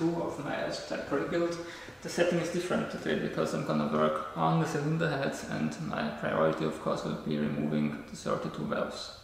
32 of my S-Type rebuild. The setting is different today because I'm gonna work on the cylinder heads and my priority of course will be removing the 32 valves.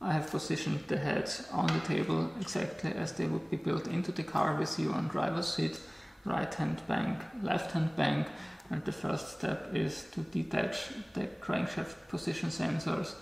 I have positioned the heads on the table exactly as they would be built into the car with you on driver's seat, right hand bank, left hand bank and the first step is to detach the camshaft position sensors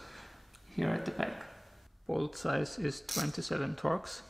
here at the back. Bolt size is 27 Torx.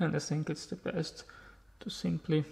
And I think it's the best to simply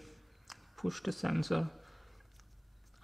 push the sensor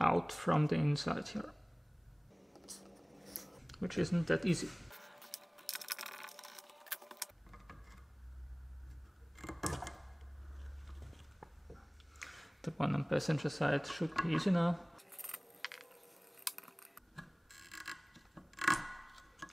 out from the inside here, which isn't that easy. The one on passenger side should be easy now.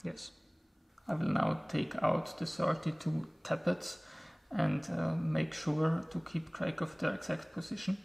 Yes. I will now take out the 32 tappets and uh, make sure to keep track of their exact position.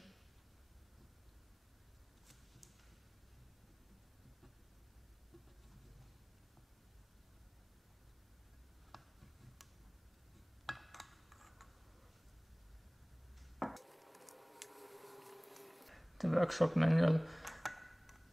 The workshop manual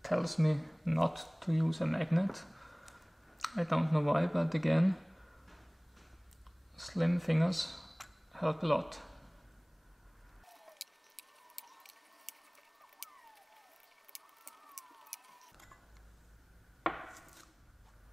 tells me not to use a magnet. I don't know why, but again, slim fingers a lot.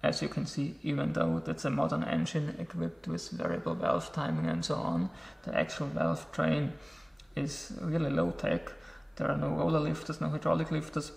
As you can see, even though that's a modern engine equipped with variable valve timing and so on, the actual valve train is really low tech there are no roller lifters, no hydraulic lifters,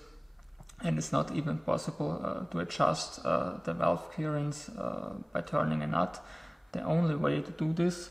and it's not even possible uh, to adjust uh, the valve clearance uh, by turning a nut. The only way to do this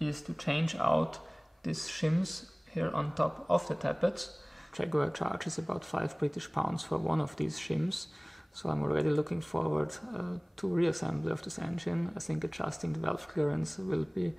is to change out these shims here on top of the tappets. Jaguar charges about 5 British pounds for one of these shims, so I'm already looking forward uh, to reassembly of this engine. I think adjusting the valve clearance will be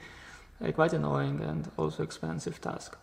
a quite annoying and also expensive task.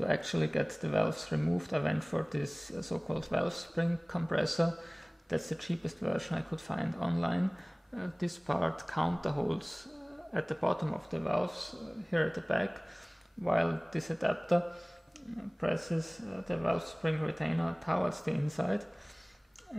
to actually get the valves removed, I went for this uh, so-called valve spring compressor. That's the cheapest version I could find online. Uh, this part count the holes uh, at the bottom of the valves uh, here at the back, while this adapter uh, presses uh, the valve spring retainer towards the inside.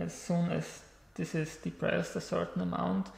As soon as this is depressed a certain amount,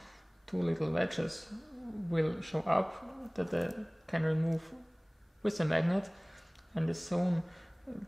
two little wedges will show up that they can remove with a magnet and as soon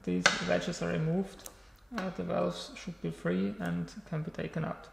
these wedges are removed, uh, the valves should be free and can be taken out.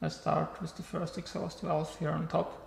I start with the first exhaust valve here on top.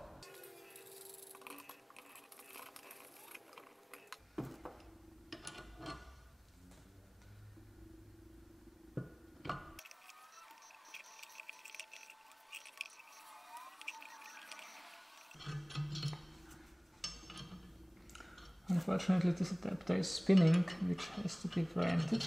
Unfortunately this adapter is spinning, which has to be prevented.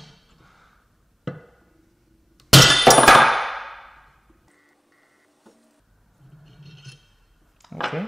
Okay,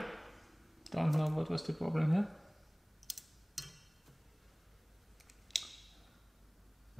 don't know what was the problem here.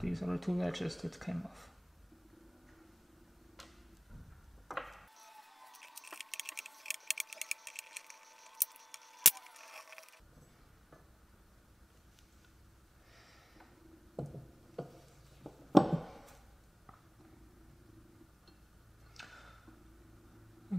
These are the two wedges that came off.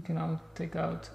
can now take out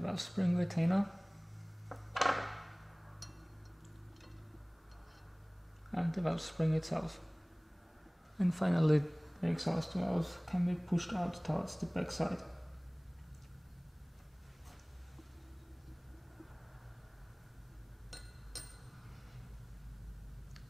the spring retainer and the valve spring itself. And finally the exhaust valve can be pushed out towards the back side.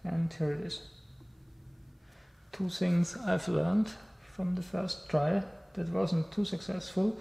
And here it is. Two things I've learned from the first try that wasn't too successful.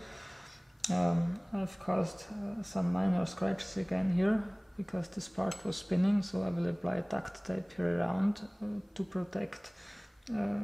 Um, I've caused uh, some minor scratches again here because this part was spinning so I will apply duct tape here around uh, to protect uh,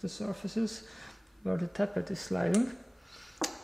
the surfaces where the tappet is sliding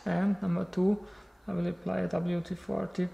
and number two I will apply a WD-40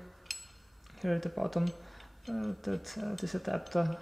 here at the bottom uh, that uh, this adapter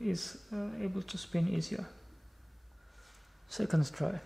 is able to spin easier. Second try.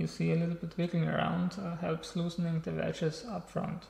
You see a little bit wiggling around uh, helps loosening the wedges up front.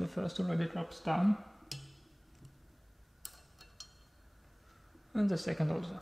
The first already drops down. And the second also.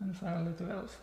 And finally the valve.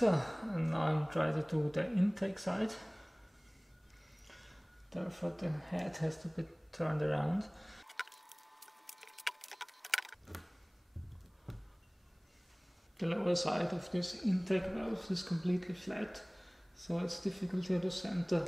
So, and now I'm trying to do the intake side. Therefore the head has to be turned around. The lower side of this intake valve is completely flat, so it's difficult here to center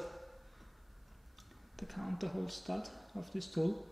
the counter hole stud of this tool.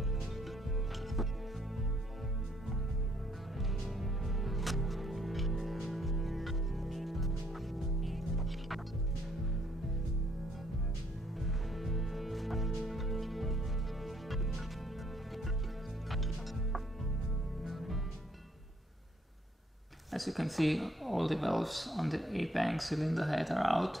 As you can see, all the valves on the A-bank cylinder head are out.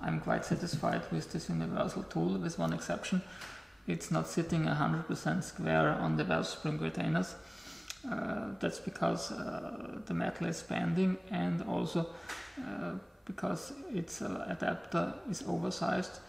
I'm quite satisfied with this universal tool, with one exception. It's not sitting 100% square on the valve spring retainers. Uh, that's because uh, the metal is bending and also uh, because its uh, adapter is oversized.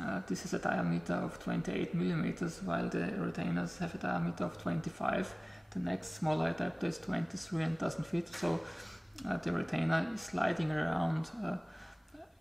Uh, this is a diameter of 28 millimeters, while the retainers have a diameter of 25 the next smaller adapter is 23 and doesn't fit, so uh, the retainer is sliding around uh,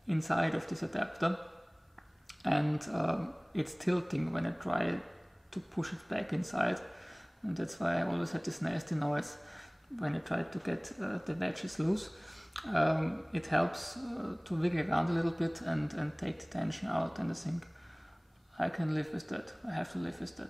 inside of this adapter. And um, it's tilting when I try to push it back inside. And that's why I always had this nasty noise when I try to get uh, the wedges loose. Um, it helps uh, to wiggle around a little bit and, and take the tension out. And I think I can live with that. I have to live with that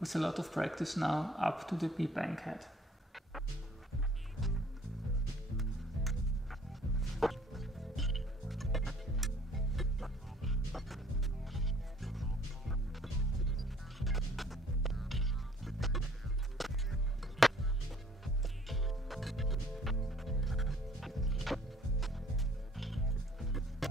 with a lot of practice now up to the B-bank head.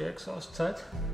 Up to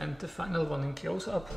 and the final one in close-up.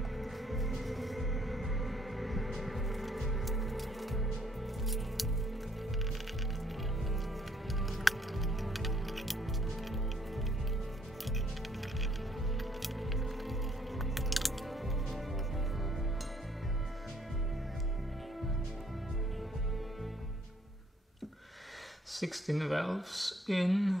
Sixteen valves in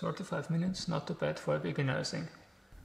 35 minutes, not too bad for a beginner I think.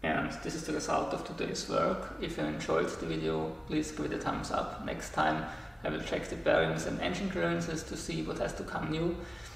And this is the result of today's work. If you enjoyed the video, please give it a thumbs up. Next time I will check the bearings and engine clearances to see what has to come new.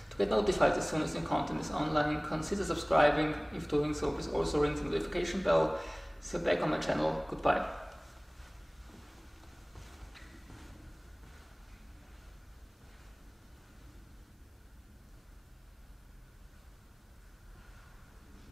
To get notified as soon as new content is online, consider subscribing. If doing so, please also ring the notification bell. See you back on my channel. Goodbye.